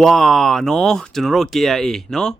ဝါနော်ကျွန်တော်တို့ KIA နော်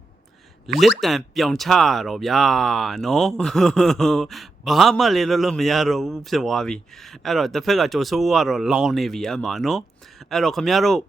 လက်တံပြောင်ချရတော့ဗျာနော်ဘာမှလေလို့လို့မရတော့ဘူးဖြစ်သွားပြီအဲ့တော့တစ်ဖက်ကကြိုဆိုးကတော့လောင်နေပြီအမှနော်အဲ့တော့ခမရတို့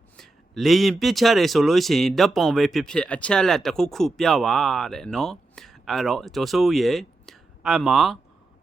လေရင်ပစ်ချတယ်ဆိုလို့ရှိရင်ဓာတ်ပုံပဲဖြစ်ဖြစ်အချက်လက်တစ်ခုခုပြပါတဲ့နော်အဲ့တော့ကြိုဆိုးရဲ့အဲ့မှာ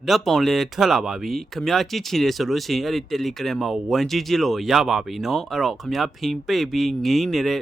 ဓာတ်ပုံလေးထွက်လာပါပြီခမရကြည့်ချင်တယ်ဆိုလို့ရှိရင်အဲ့ဒီ Telegram မှာဝင်ကြည့်ကြည့်လို့ရပါပြီเนาะအဲ့တော့ခမရဖင်ပိတ်ပြီးငင်းနေတဲ့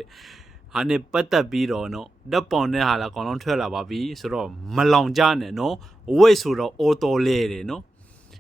ဟာနဲ့ပတ်သက်ပြီးတော့เนาะဓာတ်ပုံနဲ့ဟာလာအကောင်လုံးထွက်လာပါပြီဆိုတော့မလောင်ကြနဲ့เนาะဝိတ်ဆိုတော့အော်တော်လဲတယ်เนาะ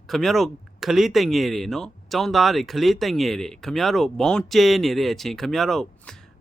ခမရတို့ခလေးတိတ်ငယ်တယ်เนาะចောင်းသားတွေခလေးတိတ်ငယ်တယ်ခမရတို့ဘောင်းကျဲနေတဲ့အချိန်ခမရတို့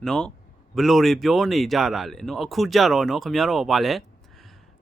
เนาะဘယ်လိုတွေပြောနေကြတာလဲเนาะအခုကြတော့เนาะခမရတို့ကဘာလဲ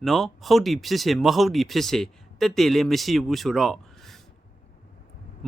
နော်ဟုတ်ဒီဖြစ်စေမဟုတ်ဒီဖြစ်စေ တက်တေလေးမရှိဘူးဆိုတော့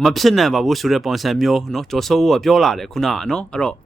မဖြစ်နိုင်ပါဘူးဆိုတဲ့ပုံစံမျိုးเนาะကျော်စိုးကပြောလာတယ်ခုနကเนาะအဲ့တော့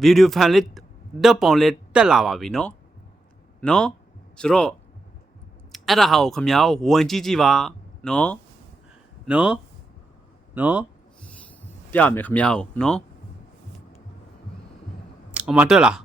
ဗီဒီယိုဖန်လေးတက်ပုံလေးတက်လာပါပြီเนาะเนาะဆိုတော့အဲ့ဒါဟာကိုခမ ्या ဝင်ကြည့်ကြည့်ပါเนาะเนาะเนาะပြမယ်ခမ ्या ကိုเนาะအမတက်လား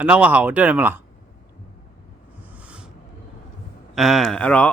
အနောက်ကဟာကိုတက်တယ်မလား အဲအဲ့တော့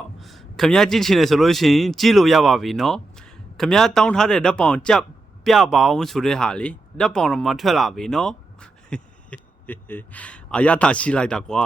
ခမ ्या ကြည့်ချင်တယ်ဆိုလို့ရှိရင်ကြည့်လို့ရပါပြီเนาะခမ ्या တောင်းထားတဲ့ဓာတ်ပောင်ကြပ်ပြပါအောင်ဆိုတဲ့ဟာလေဓာတ်ပောင်တော့မထွက်လာပြီเนาะ အာရတာရှိလိုက်တာကွာ